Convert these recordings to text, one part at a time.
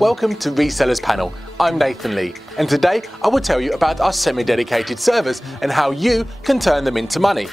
Welcome to Resellers Panel. I'm Nathan Lee, and today I will tell you about our semi-dedicated servers and how you can turn them into money.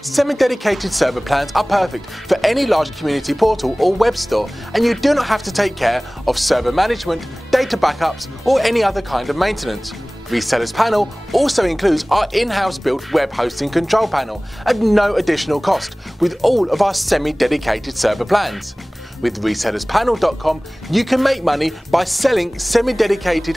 Semi-dedicated server plans are perfect for any large community portal or web store, and you do not have to take care of server management, data backups, or any other kind of maintenance. Resellers Panel also includes our in-house built web hosting control panel at no additional cost with all of our semi-dedicated server plans. With resellerspanel.com, you can make money by selling semi-dedicated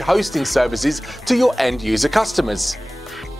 hosting services to your end user customers.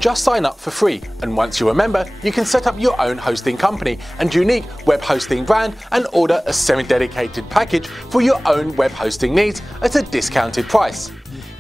Just sign up for free, and once you're a member, you can set up your own hosting company and unique web hosting brand and order a semi-dedicated package for your own web hosting needs at a discounted price.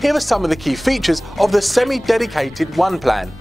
Here are some of the key features of the semi-dedicated One plan.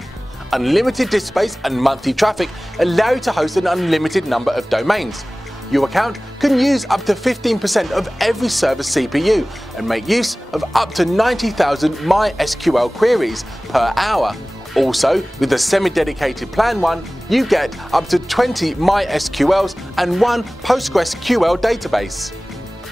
Unlimited disk space and monthly traffic allow you to host an unlimited number of domains. Your account can use up to 15% of every server's CPU and make use of up to 90,000 MySQL queries per hour. Also, with the semi-dedicated Plan 1, you get up to 20 MySQLs and one PostgreSQL database.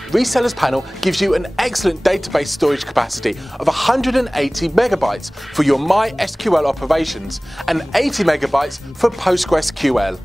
Resellers Panel gives you an excellent database storage capacity of 180 megabytes for your MySQL operations and 80 megabytes for PostgreSQL.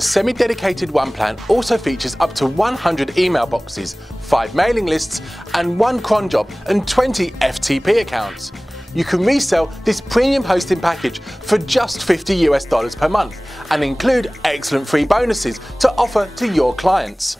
The semi-dedicated One plan also features up to 100 email boxes, 5 mailing lists and 1 cron job and 20 FTP accounts. You can resell this premium hosting package for just 50 US dollars per month and include excellent free bonuses to offer to your clients.